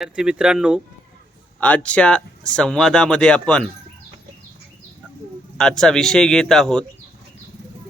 विद्यार्थी मित्रांनो आजच्या संवादामध्ये आपण आजचा विषय घेत आहोत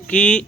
की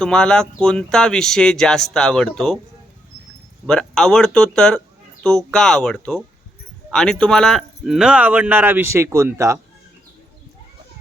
तुम्हाला कोणता विषय जास्त आवडतो? बरं आवडतो तर तो का आवडतो? आणि तुम्हाला न आवडणारा विषय कोणता?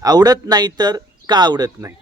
आवडत नाही तर का आवडत नाही?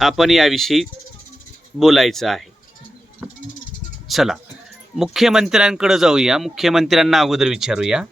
आपण याविषयी बोलायचं आहे. चला. मुख्यमंत्र्यांकडे जाऊया. मुख्यमंत्र्यांना अगोदर विचारूया.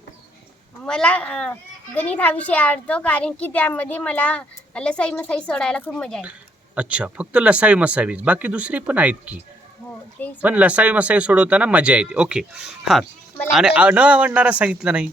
मला अ, गणित हा विषय आवडतो कारण की त्यामध्ये मला लसाई मसाई सोडायला खूप मजा येते. अच्छा फक्त लसावी मसावीच बाकी दुसरे पण आहेत की. हो ते पण लसावी मसावी सोडवताना मजा येते. ओके. हां. मला आणि गणित- न आवडणारा सांगितलं नाही.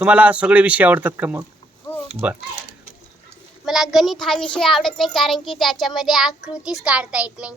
तुम्हाला सगळे विषय आवडतात का मग? हो. बर. मला गणित हा विषय आवडत नाही कारण की त्याच्यामध्ये आकृतीच काढता येत नाही.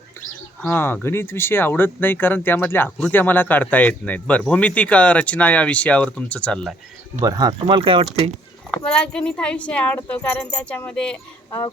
हां गणित विषय आवडत नाही कारण त्यामधल्या आकृत्या मला काढता येत नाहीत बरं भौमितिक रचना या विषयावर तुमचं चाललं आहे बरं हां तुम्हाला काय वाटते मला गणित हा विषय आवडतो कारण त्याच्यामध्ये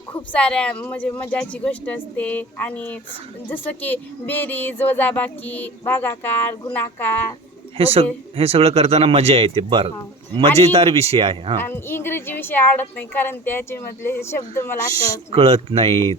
खूप साऱ्या म्हणजे मजाची गोष्ट असते आणि जसं की बेरीज वजाबाकी भागाकार गुणाकार हे सग. हे सगळं करताना मजा येते बरं. मजेदार विषय आहे हां आणि इंग्रजी विषय आवडत नाही कारण त्याच्यामधले शब्द मला. कळत नाहीत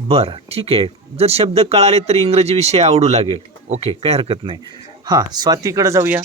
बरं ठीक आहे. जर शब्द कळाले तर इंग्रजी विषय आवडू लागेल. ओके काही हरकत नाही. हां स्वातीकडे जाऊया.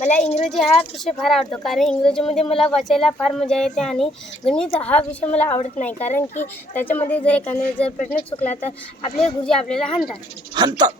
मला इंग्रजी हा विषय फार आवडतो कारण इंग्रजीमध्ये मला वाचायला फार मजा येते आणि गणित हा विषय मला आवडत नाही कारण की त्याच्यामध्ये जर एखाद्या जर प्रश्न चुकला तर आपले गुरुजी आपल्याला हाणतात. हंतात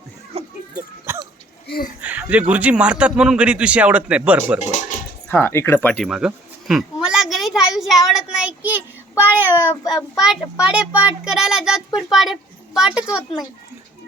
म्हणजे गुरुजी मारतात म्हणून गणित विषय आवडत नाही. बरं बरं बरं. हां इकडं पाठीमागं. हं. मला गणित हा विषय आवडत नाही की पाडे पाठ पाडे पाठ करायला जात पण पाडे पाठच होत नाही.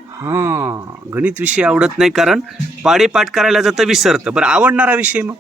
हां गणित विषय आवडत नाही कारण पाडे पाठ करायला जातं विसरतं. बरं आवडणारा विषय मग?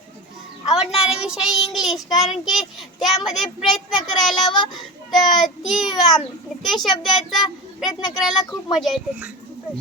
आवडणारा विषय इंग्लिश कारण की त्यामध्ये प्रयत्न करायला व त- ते शब्दाचा प्रयत्न करायला खूप मजा येते.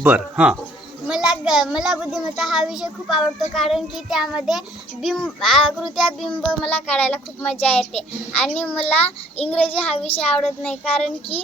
बरं हां. मला ग मला बुद्धिमत्ता हा विषय खूप आवडतो कारण की त्यामध्ये बिंब आकृत्या बिंब मला काढायला खूप मजा येते. आणि मला इंग्रजी हा विषय आवडत नाही कारण की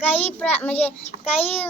काही प्र म्हणजे काही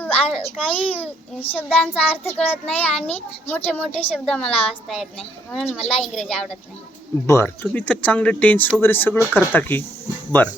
काही शब्दांचा अर्थ कळत नाही आणि मोठे मोठे शब्द मला वाचता येत नाही. म्हणून मला इंग्रजी आवडत नाही. बरं तुम्ही तर चांगले टेन्स वगैरे सगळं करता की? बरं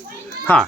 हां.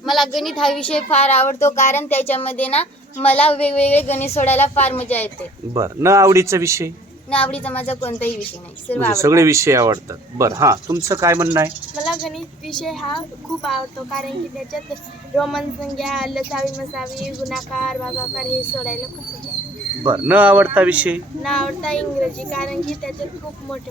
मला गणित हा विषय फार आवडतो कारण त्याच्यामध्ये ना मला वेगवेगळे गणित सोडायला फार मजा येते. बरं न आवडीचा विषय? ना आवडीचा माझा कोणताही विषय नाही सर्व म्हणजे आवडतात. सगळे विषय आवडतात. बरं हां तुमचं काय म्हणणं आहे? मला गणित विषय हा खूप आवडतो कारण की त्याच्यात रोमन संख्या लसावी मसावी गुणाकार भागाकार हे सोडायला खूप मजा येते. बरं न आवडता विषय? न आवडता इंग्रजी कारण की त्याच्यात खूप मोठे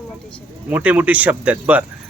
मोठे शब्द मोठे मोठे शब्द आहेत. बरं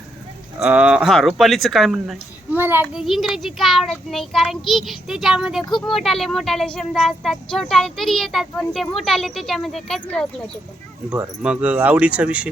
अं, हां रुपालीचं काय म्हणणं आहे? मला इंग्रजी का आवडत नाही कारण की त्याच्यामध्ये खूप मोठाले मोठाले शब्द असतात छोटाले तरी येतात पण ते मोठाले त्याच्यामध्ये काहीच कळत नाही त्याचं बरं मग आवडीचा विषय?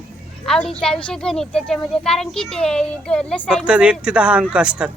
आवडीचा विषय गणित त्याच्यामध्ये कारण की ते ग- लसाई फक्त एक ते दहा अंक असतात.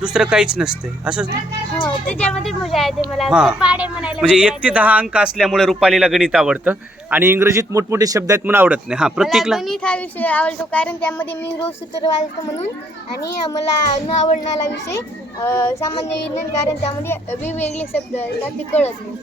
दुसरं काहीच नसते असंच ना? हो त्याच्यामध्ये मजा येते मला. हा. ते पाडे म्हणायला म्हणजे मजा एक ते. येते. दहा अंक असल्यामुळे रुपालीला गणित आवडतं आणि इंग्रजीत मोठमोठे शब्द आहेत म्हणून आवडत नाही. हा प्रत्येकला गणित हा विषय आवडतो कारण त्यामध्ये मी रोज सूत्र वाजतो म्हणून आणि मला न आवडणारा विषय अं, सामान्य विज्ञान कारण त्यामध्ये वेगवेगळे शब्द असतात ते कळत नाही.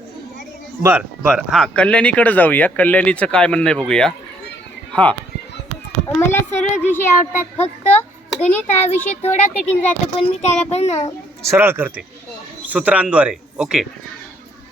बर बर. हा कल्याणीकडे जाऊया. कल्याणीचं काय म्हणणं आहे बघूया. हा. मला सर्व विषय आवडतात फक्त गणित हा विषय थोडा कठीण जातो पण मी त्याला पण सरळ करते. सूत्रांद्वारे. ओके.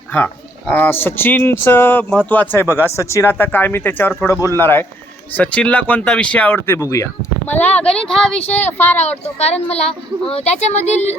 हां. अं, सचिनचं महत्त्वाचं आहे बघा. सचिन आता काय मी त्याच्यावर थोडं बोलणार आहे. सचिनला कोणता विषय आवडते बघूया. मला गणित हा विषय फार आवडतो कारण मला अ, त्याच्यामधील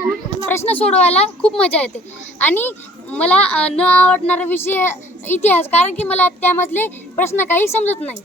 प्रश्न सोडवायला खूप मजा येते. आणि मला अ, न आवडणारा विषय इतिहास कारण की मला त्यामधले प्रश्न काही समजत नाही.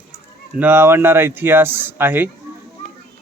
न आवडणारा इतिहास आहे?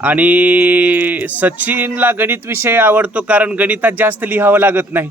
आणि सचिनला गणित विषय आवडतो कारण गणितात जास्त लिहावं लागत नाही.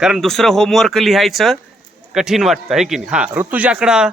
कारण दुसरं होमवर्क लिहायचं कठीण वाटतं आहे की नाही? हां ऋतुजाकडं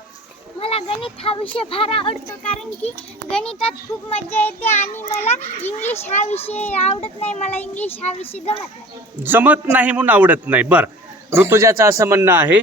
मला गणित हा विषय फार आवडतो कारण की गणितात खूप मजा येते आणि मला इंग्लिश हा विषय आवडत नाही मला इंग्लिश हा विषय जमत नाही. जमत नाही म्हणून आवडत नाही. बरं ऋतुजाचं असं म्हणणं आहे.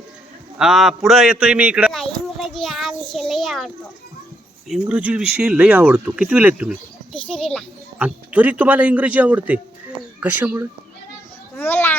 पुढं येतोय मी इकडं. इंग्रजी हा विषय लई आवडतो. इंग्रजी विषय लय आवडतो. कितवीला आहेत तुम्ही? तिसरीला. आणि तरी तुम्हाला इंग्रजी आवडते. कशामुळे? मला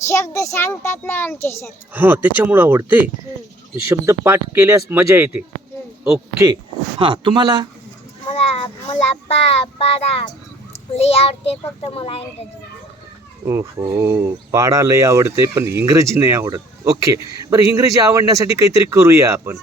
शब्द सांगतात ना आमचे सर. हां त्याच्यामुळं आवडते? शब्द पाठ केल्यास मजा येते. ओके. हां तुम्हाला? मला मला पा पाडा लई आवडते फक्त मला इंग्रजी. ओहो पाडा लय आवडते पण इंग्रजी नाही आवडत. ओके. बरं इंग्रजी आवडण्यासाठी काहीतरी करूया आपण.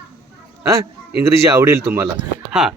हां? इंग्रजी आवडेल तुम्हाला. हां.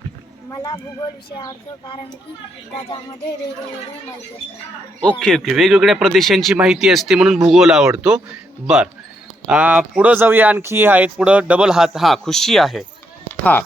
मला भूगोल विषय आवडतो कारण की त्याच्यामध्ये वेगवेगळे माहिती असतात. Okay okay. वेगवेगळ्या प्रदेशांची माहिती असते म्हणून भूगोल आवडतो. बर. आ, पुढं जाऊया आणखी. आहेत पुढं डबल हात. हां खुशी आहे. हां.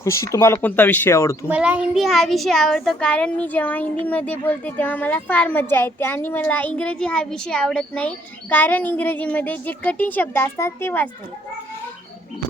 खुशी तुम्हाला कोणता विषय आवडतो? मला हिंदी हा विषय आवडतो कारण मी जेव्हा हिंदीमध्ये बोलते तेव्हा मला फार मजा येते आणि मला इंग्रजी हा विषय आवडत नाही. कारण इंग्रजीमध्ये जे कठीण शब्द असतात ते वाचता येतात.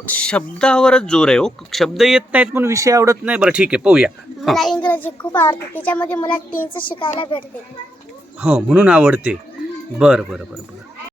शब्दावरच जोर आहे हो. शब्द येत नाहीत पण विषय आवडत नाही. बरं ठीक आहे. पाहूया. मला इंग्रजी खूप आवडते. त्याच्यामध्ये मला टेन्स शिकायला भेटते. हो म्हणून आवडते. बरं बरं बरं बरं.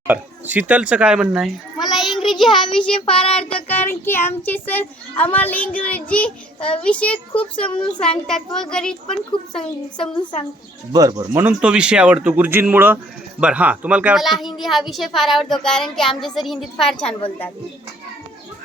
बरं. शीतलचं काय म्हणणं आहे? मला इंग्रजी हा विषय फार आवडतो कारण की आमचे सर आम्हाला इंग्रजी अ, विषय खूप समजून सांगतात व गणित पण खूप सम- समजून सांगतात. बरं बरं. म्हणून तो विषय आवडतो गुरुजींमुळं. बरं हां. तुम्हाला काय वाटतं? हिंदी हा विषय फार आवडतो कारण की आमचे सर हिंदीत फार छान बोलतात.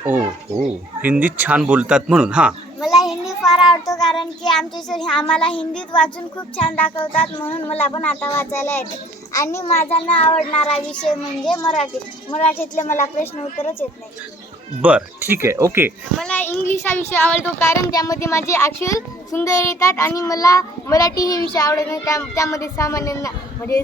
ओ हो. हिंदीत छान बोलतात म्हणून हां. मला हिंदी फार आवडतो कारण की आमचे सर हे आम्हाला हिंदीत वाचून खूप छान दाखवतात म्हणून मला पण आता वाचायला येते. आणि माझा न आवडणारा विषय म्हणजे मराठी. मराठीतले मला प्रश्न उत्तरच येत नाही बरं ठीक आहे ओके. मला इंग्लिश हा विषय आवडतो कारण त्यामध्ये माझे अक्षर सुंदर येतात आणि मला मराठी हे विषय आवडत नाही. त्या त्यामध्ये सामान्य म्हणजे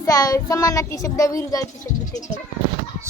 स- समानार्थी शब्द विरुद्धार्थी शब्द ते.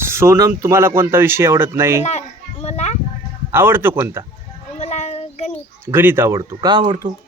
सोनम तुम्हाला कोणता विषय आवडत नाही? मला आवडतो कोणता? मला गणित. गणित आवडतो. का आवडतो?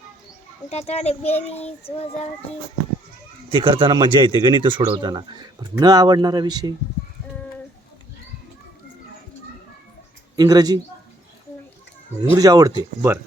त्याच्यामध्ये बेरीज वजाबाकी. ते करताना मजा येते गणित सोडवताना. पण न आवडणारा विषय? अं, इंग्रजी? इंग्रजी आवडते. बरं.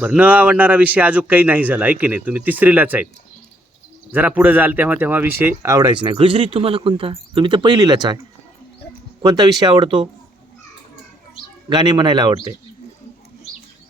बरं न आवडणारा विषय अजून काही नाही झाला आहे की नाही? तुम्ही तिसरीलाच आहेत. जरा पुढे जाल तेव्हा तेव्हा विषय आवडायचा नाही. गजरी तुम्हाला कोणता? तुम्ही तर पहिलीलाच आहे. कोणता विषय आवडतो? गाणे म्हणायला आवडते.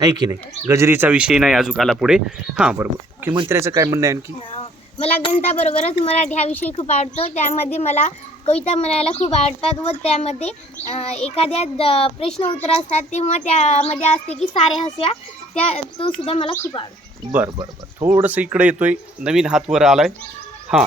आहे की नाही? गजरीचा विषय नाही अजून आला पुढे. हां बरोबर. मुख्यमंत्र्याचं काय म्हणणं आहे आणखी? मला गणिताबरोबरच मराठी हा विषय खूप आवडतो. त्यामध्ये मला कविता म्हणायला खूप आवडतात व त्यामध्ये एखाद्या द- प्रश्न उत्तर असतात तेव्हा त्यामध्ये असते की सारे हसया त्या तो सुद्धा मला खूप आवडतो. बरं बरं बरं. थोडंसं इकडे येतोय. नवीन हात वर आलाय. हां.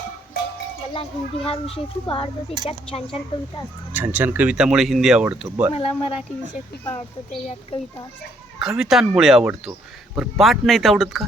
मला हिंदी हा विषय खूप आवडतो त्याच्यात छान छान कविता असतात. छान छान कवितामुळे हिंदी आवडतो बरं. मला मराठी विषय खूप आवडतो त्याच्यात कविता असतात. कवितांमुळे आवडतो पण पाठ नाहीत आवडत का?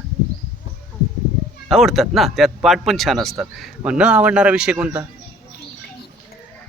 आवडतात ना त्यात पाठ पण छान असतात. मग न आवडणारा विषय कोणता?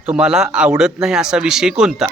तुम्हाला आवडत नाही असा विषय कोणता?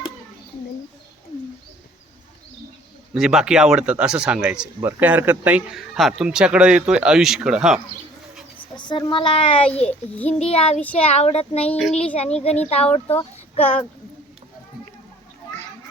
म्हणजे बाकी आवडतात असं सांगायचं. बरं काही हरकत नाही. हां तुमच्याकडं येतोय आयुषकडं हां. सर मला हिंदी हा विषय आवडत नाही इंग्लिश आणि गणित आवडतो क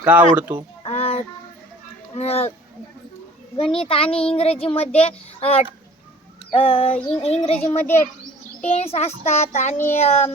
का आवडतो अ, अ, गणित आणि इंग्रजीमध्ये अ, अ, इंग- इंग्रजीमध्ये टेन्स असतात आणि अम,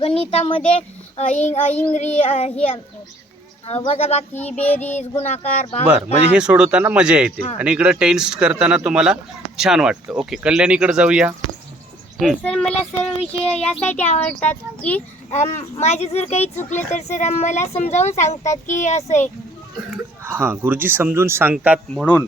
गणितामध्ये अ, इंग- अ, इंग्री अ, हे अ, वजाबाकी बेरीज गुणाकार बरं म्हणजे हे भागाकार. सोडवताना मजा येते हां. आणि इकडं टेन्स करताना तुम्हाला छान वाटतं. ओके कल्याणीकडे जाऊया. सर मला सर्व विषय यासाठी आवडतात की माझे जर काही चुकले तर सर मला समजावून सांगतात की असं आहे. हां गुरुजी समजून सांगतात म्हणून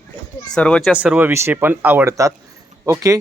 सर्वच्या सर्व विषय पण आवडतात. ओके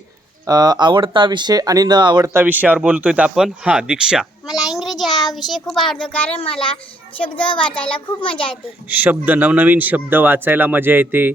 आवडता विषय आणि न आवडता विषयावर बोलतोय तर आपण. हां दीक्षा. मला इंग्रजी हा विषय खूप आवडतो कारण मला शब्द वाचायला खूप मजा येते. शब्द नवनवीन शब्द वाचायला मजा येते.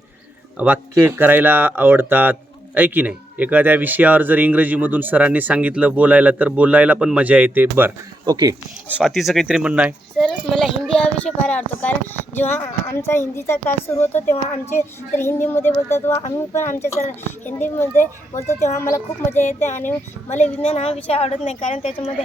वाक्य करायला आवडतात. आहे की नाही? एखाद्या विषयावर जर इंग्रजीमधून सरांनी सांगितलं बोलायला तर बोलायला पण मजा येते. बरं. ओके. स्वातीचं काहीतरी म्हणणं आहे? सर मला हिंदी हा विषय फार आवडतो. कारण जेव्हा आमचा हिंदीचा तास सुरू होतो तेव्हा आमचे सर हिंदीमध्ये बोलतात व आम्ही पण आमच्या सर हिंदीमध्ये बोलतो तेव्हा मला खूप मजा येते आणि मला विज्ञान हा विषय आवडत नाही. कारण त्याच्यामध्ये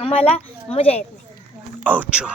आम्हाला मजा येत नाही. अच्छा.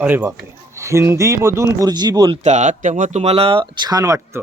अरे बापरे. हिंदीमधून गुरुजी बोलतात तेव्हा तुम्हाला छान वाटतं.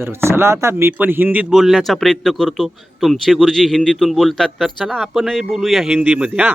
तर चला आता मी पण हिंदीत बोलण्याचा प्रयत्न करतो. तुमचे गुरुजी हिंदीतून बोलतात तर चला आपणही बोलूया हिंदीमध्ये हां.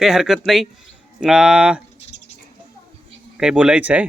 काही हरकत नाही. काही बोलायचं आहे?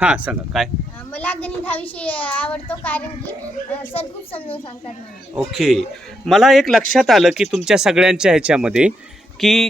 हां. सांगा काय? मला गणित हा विषय आवडतो कारण की सर खूप समजून सांगतात ओके. मला एक लक्षात आलं की तुमच्या सगळ्यांच्या ह्याच्यामध्ये की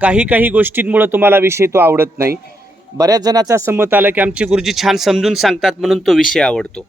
काही काही गोष्टींमुळं तुम्हाला विषय तो आवडत नाही. बऱ्याच जणाचा संमत आलं की आमचे गुरुजी छान समजून सांगतात म्हणून तो विषय आवडतो.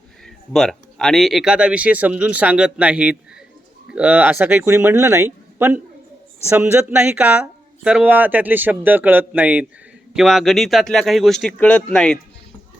बरं. आणि एखादा विषय समजून सांगत नाहीत असं काही कुणी म्हणलं नाही पण समजत नाही का? तर वा त्यातले शब्द कळत नाहीत किंवा गणितातल्या काही गोष्टी कळत नाहीत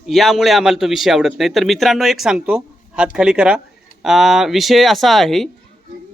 यामुळे आम्हाला तो विषय आवडत नाही. तर मित्रांनो एक सांगतो हात खाली करा. विषय असा आहे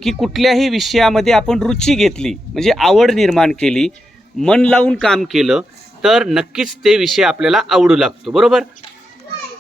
की कुठल्याही विषयामध्ये आपण रुची घेतली म्हणजे आवड निर्माण केली मन लावून काम केलं तर नक्कीच ते विषय आपल्याला आवडू लागतो. बरोबर?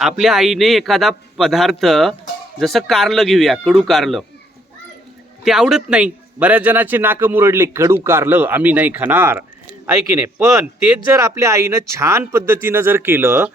आपल्या आईने एखादा पदार्थ जसं कारलं घेऊया कडू कारलं. ते आवडत नाही. बऱ्याच जणाचे नाकं मुरडले कडू कारलं आम्ही नाही खाणार. आहे की नाही? पण तेच जर आपल्या आईनं छान पद्धतीनं जर केलं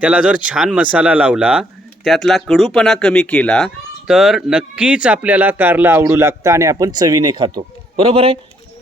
त्याला जर छान मसाला लावला त्यातला कडूपणा कमी केला तर नक्कीच आपल्याला कारलं आवडू लागतं आणि आपण चवीने खातो. बरोबर आहे?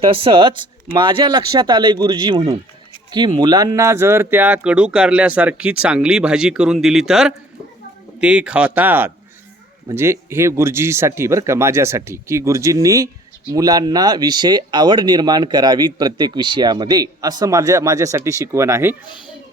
तसंच माझ्या लक्षात आलं आहे गुरुजी म्हणून. की मुलांना जर त्या कडू कारल्यासारखी चांगली भाजी करून दिली तर ते खातात. म्हणजे हे गुरुजीसाठी बरं का माझ्यासाठी की गुरुजींनी मुलांना विषय आवड निर्माण करावी प्रत्येक विषयामध्ये असं माझ्या माझ्यासाठी शिकवण आहे.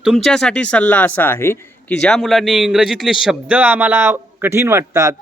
तुमच्यासाठी सल्ला असा आहे की ज्या मुलांनी इंग्रजीतले शब्द आम्हाला कठीण वाटतात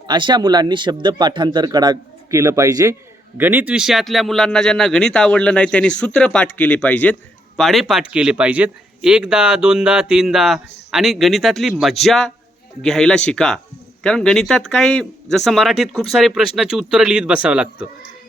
अशा मुलांनी शब्द पाठांतर करा केलं पाहिजे. गणित विषयातल्या मुलांना ज्यांना गणित आवडलं नाही त्यांनी सूत्र पाठ केले पाहिजेत पाढे पाठ केले पाहिजेत. एकदा दोनदा तीनदा आणि गणितातली मज्जा घ्यायला शिका. कारण गणितात काही जसं मराठीत खूप सारे प्रश्नाची उत्तरं लिहित बसावं लागतं.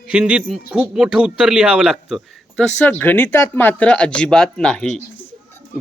हिंदीत खूप मोठं उत्तर लिहावं लागतं. तसं गणितात मात्र अजिबात नाही.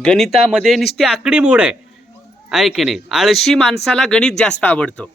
गणितामध्ये नुसती आकडेमोड आहे. आहे की नाही? आळशी माणसाला गणित जास्त आवडतं.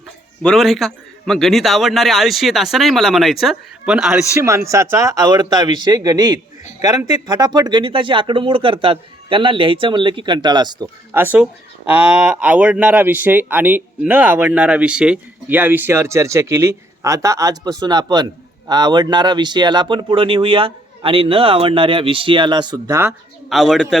बरोबर आहे का? मग गणित आवडणारे आळशी आहेत असं नाही मला म्हणायचं पण आळशी माणसाचा आवडता विषय गणित. कारण ते फटाफट गणिताची आकडमोड करतात. त्यांना लिहायचं म्हणलं की कंटाळा असतो. असो आवडणारा विषय आणि न आवडणारा विषय या विषयावर चर्चा केली. आता आजपासून आपण आवडणारा विषयाला पण पुढं नेऊया आणि न आवडणाऱ्या विषयाला सुद्धा आवडतं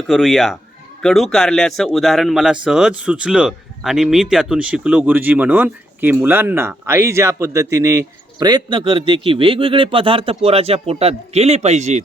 करूया. कडू कारल्याचं उदाहरण मला सहज सुचलं आणि मी त्यातून शिकलो गुरुजी म्हणून. की मुलांना आई ज्या पद्धतीने प्रयत्न करते की वेगवेगळे पदार्थ पोराच्या पोटात गेले पाहिजेत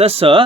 तसं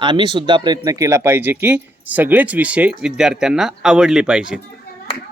आम्ही सुद्धा प्रयत्न केला पाहिजे की सगळेच विषय विद्यार्थ्यांना आवडले पाहिजेत.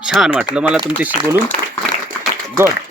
छान वाटलं मला तुमच्याशी बोलून. गुड